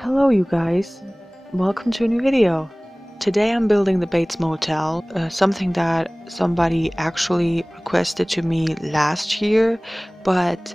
Hello you guys, welcome to a new video. Today I'm building the Bates Motel, uh, something that somebody actually requested to me last year, but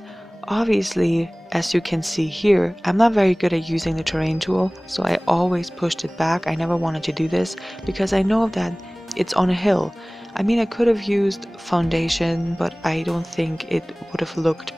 obviously as you can see here, I'm not very good at using the terrain tool, so I always pushed it back. I never wanted to do this because I know that it's on a hill. I mean I could have used foundation, but I don't think it would have looked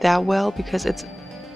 that well because it's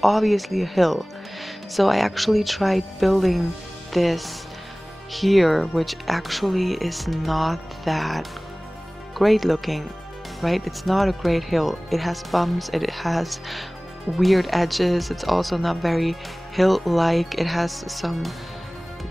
obviously a hill. So I actually tried building this here, which actually is not that great looking, right? It's not a great hill. It has bumps, it has weird edges, it's also not very hill-like. It has some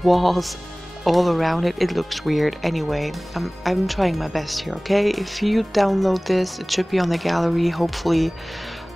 walls all around it. It looks weird. Anyway, I'm, I'm trying my best here, okay? If you download this, it should be on the gallery, hopefully.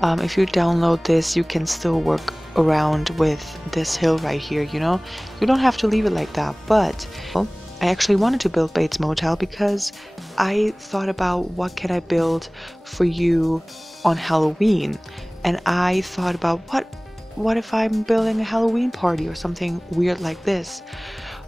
Um, if you download this, you can still work around with this hill right here, you know? You don't have to leave it like that, but well, I actually wanted to build Bates Motel because I thought about what can I build for you on Halloween. And I thought about what what if I'm building a Halloween party or something weird like this?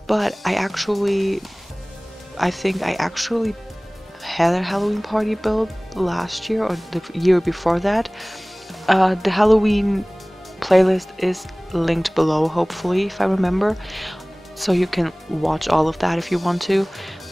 But I actually I think I actually had a Halloween party build last year or the year before that uh, the Halloween playlist is linked below hopefully if I remember. So you can watch all of that if you want to.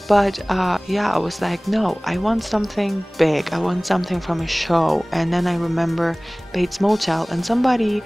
But uh, yeah I was like no I want something big. I want something from a show. And then I remember Bates Motel and somebody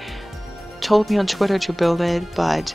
told me on Twitter to build it but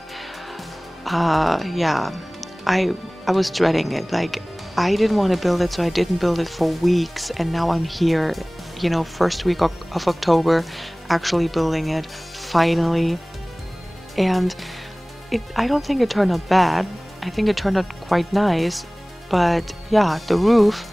uh, yeah I I was dreading it. Like I didn't want to build it so I didn't build it for weeks and now I'm here you know first week of, October actually building it finally. And it, I don't think it turned out bad. I think it turned out quite nice. But yeah, the roof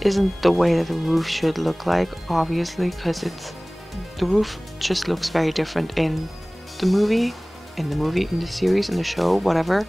isn't the way that the roof should look like, obviously, because it's the roof just looks very different in the movie, in the movie, in the series, in the show, whatever.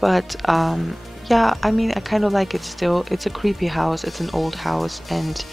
But um, yeah, I mean, I kind of like it still. It's a creepy house, it's an old house, and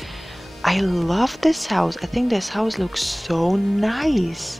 I love this house. I think this house looks so nice.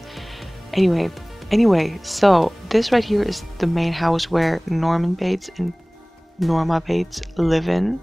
Anyway, anyway, so this right here is the main house where Norman Bates and Norma Bates live in.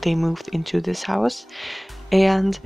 They moved into this house. And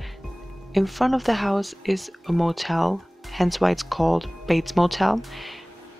in front of the house is a motel, hence why it's called Bates Motel,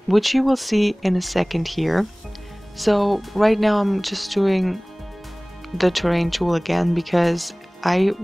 which you will see in a second here. So right now I'm just doing the terrain tool again because I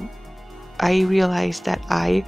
I realized that I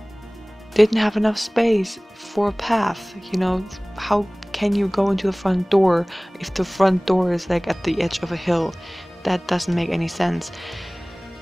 didn't have enough space for a path. You know, how can you go into the front door if the front door is like at the edge of a hill? That doesn't make any sense.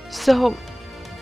So,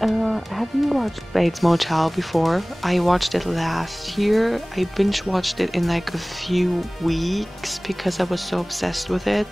uh, have you watched Bates Motel before? I watched it last year. I binge watched it in like a few weeks because I was so obsessed with it.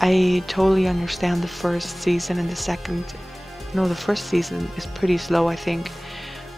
I totally understand the first season and the second. No, the first season is pretty slow, I think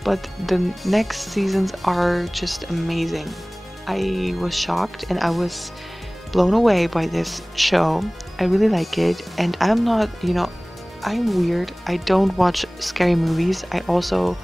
but the next seasons are just amazing. I was shocked and I was blown away by this show. I really like it, and I'm not, you know, I'm weird. I don't watch scary movies. I also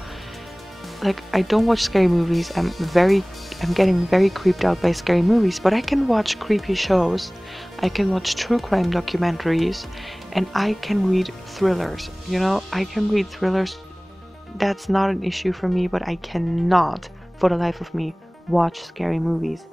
like I don't watch scary movies. I'm very I'm getting very creeped out by scary movies, but I can watch creepy shows. I can watch true crime documentaries and I can read thrillers. You know, I can read thrillers that's not an issue for me, but I cannot, for the life of me, watch scary movies.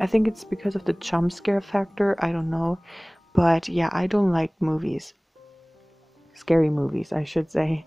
I think it's because of the jump scare factor, I don't know. But yeah, I don't like movies. Scary movies, I should say.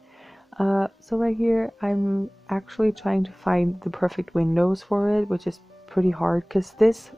Uh, so right here, I'm actually trying to find the perfect windows for it, which is pretty hard because this,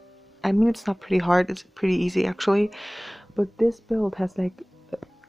I mean, it's not pretty hard, it's pretty easy actually, but this build has like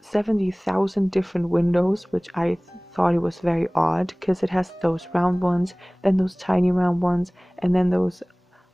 70,000 different windows, which I th thought it was very odd because it has those round ones, then those tiny round ones, and then those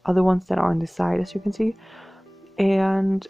other ones that are on the side, as you can see. And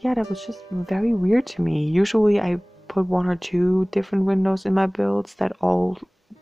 yeah, that was just very weird to me. Usually I put one or two different windows in my builds that all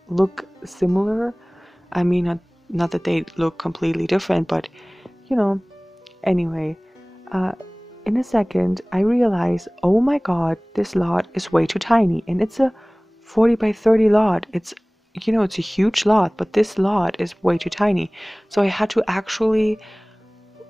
look similar. I mean, not, not that they look completely different, but you know, anyway. Uh, in a second, I realize, oh my god, this lot is way too tiny. And it's a 40 by 30 lot. It's, you know, it's a huge lot, but this lot is way too tiny. So I had to actually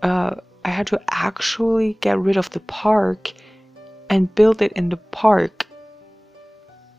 uh, I had to actually get rid of the park and build it in the park.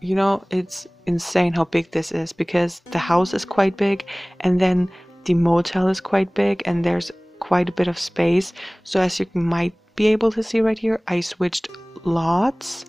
You know, it's insane how big this is because the house is quite big and then the motel is quite big and there's quite a bit of space. So as you might be able to see right here, I switched lots.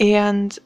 And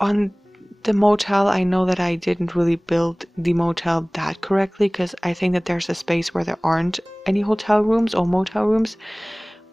on the motel, I know that I didn't really build the motel that correctly because I think that there's a space where there aren't any hotel rooms or motel rooms.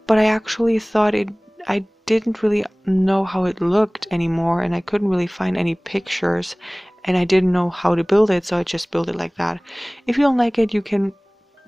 But I actually thought it, I didn't really know how it looked anymore and I couldn't really find any pictures and I didn't know how to build it, so I just built it like that. If you don't like it, you can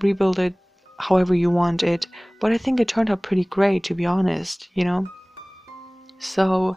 rebuild it however you want it, but I think it turned out pretty great to be honest, you know? So,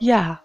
yeah,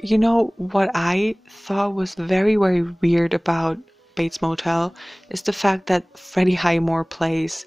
you know what I thought was very, very weird about Bates Motel is the fact that Freddie Highmore plays,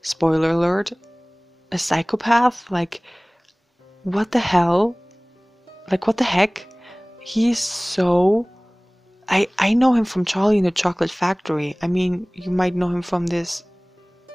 spoiler alert, a psychopath. Like, what the hell? Like, what the heck? He's so. I, I know him from Charlie and the Chocolate Factory. I mean, you might know him from this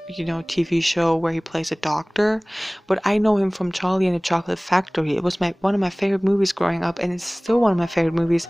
you know TV show where he plays a doctor, but I know him from Charlie and the Chocolate Factory. It was my one of my favorite movies growing up, and it's still one of my favorite movies.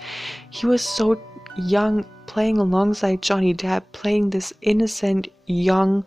He was so young, playing alongside Johnny Depp, playing this innocent young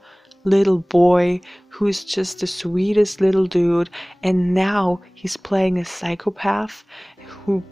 little boy who's just the sweetest little dude, and now he's playing a psychopath who,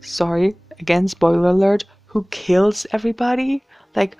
sorry, again spoiler alert, who kills everybody. Like,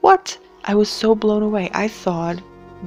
what? I was so blown away. I thought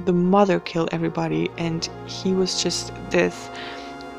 the mother killed everybody, and he was just this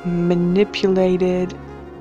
manipulated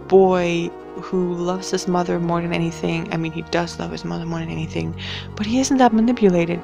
boy who loves his mother more than anything. I mean, he does love his mother more than anything, but he isn't that manipulated.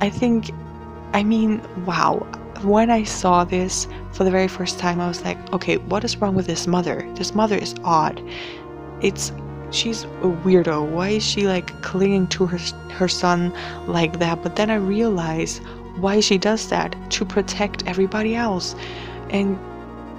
I think, I mean, wow. When I saw this for the very first time, I was like, okay, what is wrong with this mother? This mother is odd. It's she's a weirdo. Why is she like clinging to her her son like that? But then I realize why she does that to protect everybody else and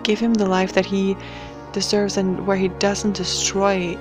give him the life that he deserves and where he doesn't destroy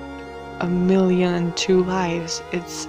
a million and two lives. It's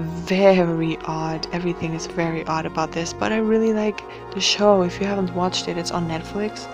very odd. Everything is very odd about this, but I really like the show. If you haven't watched it, it's on Netflix.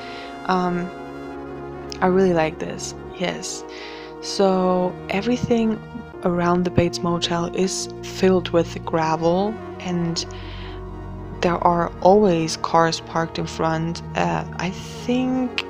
Um, I really like this. Yes. So everything around the Bates Motel is filled with gravel and there are always cars parked in front. Uh, I think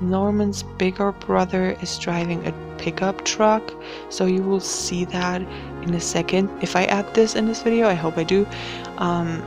Norman's bigger brother is driving a pickup truck, so you will see that in a second. If I add this in this video, I hope I do. Um,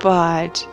but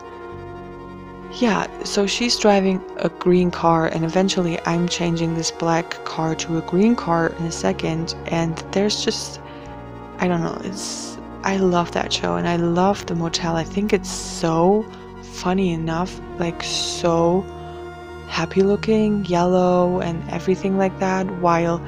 yeah, so she's driving a green car, and eventually I'm changing this black car to a green car in a second. And there's just, I don't know, it's, I love that show and I love the motel. I think it's so funny enough, like so happy looking, yellow, and everything like that, while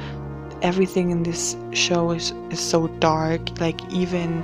everything in this show is, is so dark, like even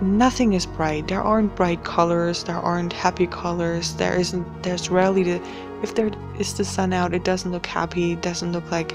nothing is bright. There aren't bright colors, there aren't happy colors, there isn't there's rarely the if there is the sun out, it doesn't look happy, it doesn't look like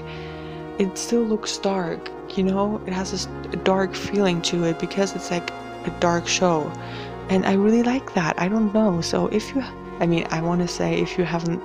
it still looks dark, you know? It has a dark feeling to it because it's like a dark show. And I really like that. I don't know. So if you I mean, I want to say if you haven't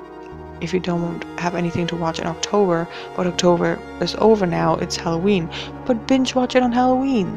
if you don't have anything to watch in October, but October is over now, it's Halloween. But binge watch it on Halloween,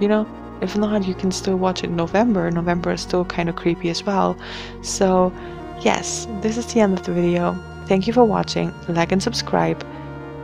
you know? If not, you can still watch it in November. November is still kind of creepy as well. So, yes, this is the end of the video. Thank you for watching. Like and subscribe.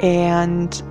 And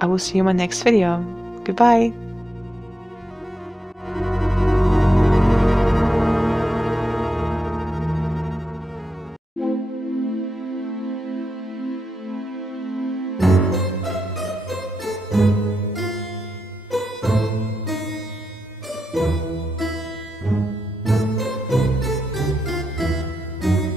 I will see you in my next video. Goodbye.